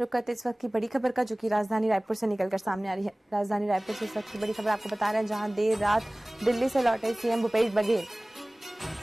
रुक करते इस वक्त की बड़ी खबर का, जो कि राजधानी रायपुर से निकलकर सामने आ रही है। राजधानी रायपुर से इस वक्त की बड़ी खबर आपको बता रहे हैं, जहाँ देर रात दिल्ली से लौटे सीएम भूपेश बघेल।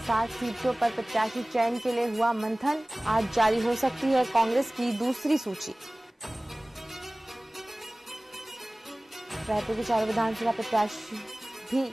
सात सीटों पर प्रत्याशी चयन के लिए हुआ मंथन आज जारी हो सकती है कांग्रेस की दूसरी सूची। रायपुर के चारों विधानसभा प्रत्याशी भी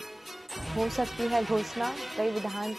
हो सकती है घोषणा। कई विधान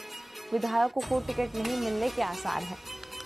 विधायकों को टिकट नहीं मिलने के आसार हैं।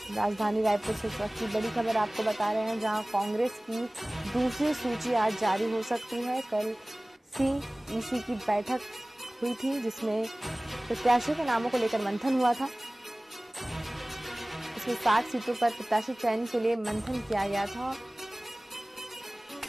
राजधानी रायपुर से इस वक्त की बड़ी खबर आपको बता रहे हैं, जहाँ कांग्रेस की दूसरी सूची आज जारी हो सकती है। कल सी सीईसी की बैठक हुई थी, जिसमें प्रत्याशियों के नामों को लेकर मंथन हुआ था। इसमें सात सीटों पर प्रत्याशी चयन के लिए मंथन किया गया था।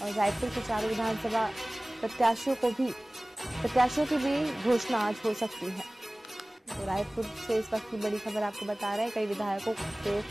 और रायपुर के चारों विधानसभा प्रत्याशियों को भी, प्रत्याशियों की भी घोषणा आज हो सकती है। रायपुर से इस वक्त की बड़ी खबर आपको बता रहे हैं। कई विधायकों को